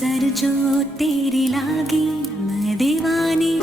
नजर जो तेरी लागी मैं दीवानी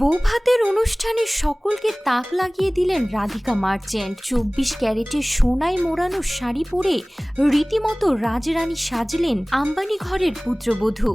বৌভাতের অনুষ্ঠানে সকলকে তাক লাগিয়ে দিলেন রাধিকা মার্চেন্ট চব্বিশ ক্যারেটের সোনায় মোড়ানো শাড়ি পরে রীতিমতো রাজরানী সাজলেন আম্বানি ঘরের পুত্রবধূ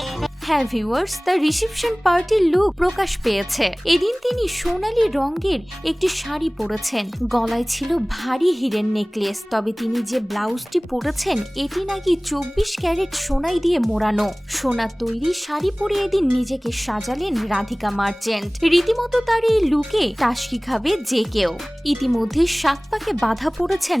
হ্যাঁ ভিউয়ার্স দ্য রিসেপশন পার্টির লুক প্রকাশ পেয়েছে। এদিন তিনি সোনালি রঙের একটি শাড়ি পরেছেন। গলায় ছিল ভারী হিরের নেকলেস তবে তিনি যে ব্লাউজটি পরেছেন, এটি নাকি চব্বিশ ক্যারেট সোনাই দিয়ে মোড়ানো। সোনা তৈরি শাড়ি পরে এদিন নিজেকে সাজালেন রাধিকা মার্চেন্ট। রীতিমতো তার এই লুকে টাস্কি খাবে যে কেউ। ইতিমধ্যে সাত পাকে বাধা পড়েছেন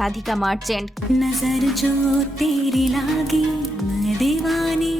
রাধিকা মার্চেন্ট। নজর জো তেরি লাগে দিওয়ানি।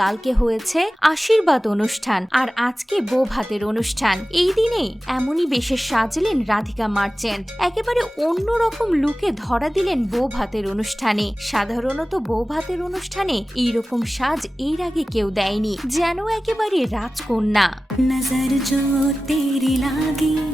কালকে হয়েছে আশীর্বাদ অনুষ্ঠান আর আজকে বউ ভাতের অনুষ্ঠান। এই দিনে এমনই বেশে সাজলেন রাধিকা মার্চেন্ট। একেবারে অন্যরকম লুকে ধরা দিলেন বউ ভাতের অনুষ্ঠানে। সাধারণত বউ ভাতের অনুষ্ঠানে এইরকম সাজ এর আগে কেউ দেয়নি। যেন একেবারে রাজকন্যা। নজর জো তেরি লাগে।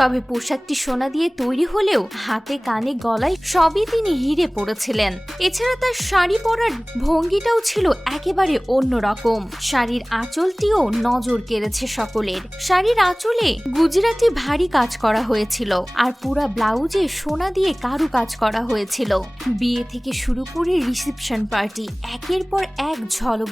তবে পোশাকটি সোনা দিয়ে তৈরি হলেও হাতে কানে গলায় সবই তিনি হিরে পরেছিলেন। এছাড়া তার শাড়ি পরার ভঙ্গিটাও ছিল একেবারে অন্যরকম। শাড়ির আঁচলটিও নজর কেড়েছে সকলের। শাড়ির আঁচলে গুজরাটি ভারী কাজ করা হয়েছিল আর পুরা ব্লাউজে সোনা দিয়ে কারু কাজ করা হয়েছিল। বিয়ে থেকে শুরু করে রিসেপশন পার্টি একের পর এক ঝলক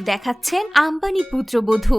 দেখাচ্ছেন আম্বানি পুত্রবধূ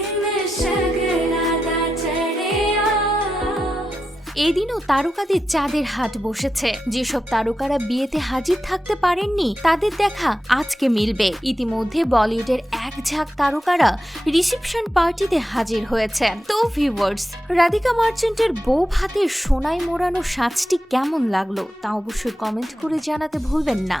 এদিনও তারকাদের চাঁদের হাট বসেছে। যেসব তারকারা বিয়েতে হাজির থাকতে পারেননি, তাদের দেখা আজকে মিলবে। ইতিমধ্যে বলিউডের এক ঝাঁক তারকারা রিসেপশন পার্টিতে হাজির হয়েছে তো ভিউয়ার্স, রাধিকা মার্চেন্টের বউ ভাতের সোনায় মোড়ানো সাজটি কেমন লাগল তা অবশ্যই কমেন্ট করে জানাতে ভুলবেন না।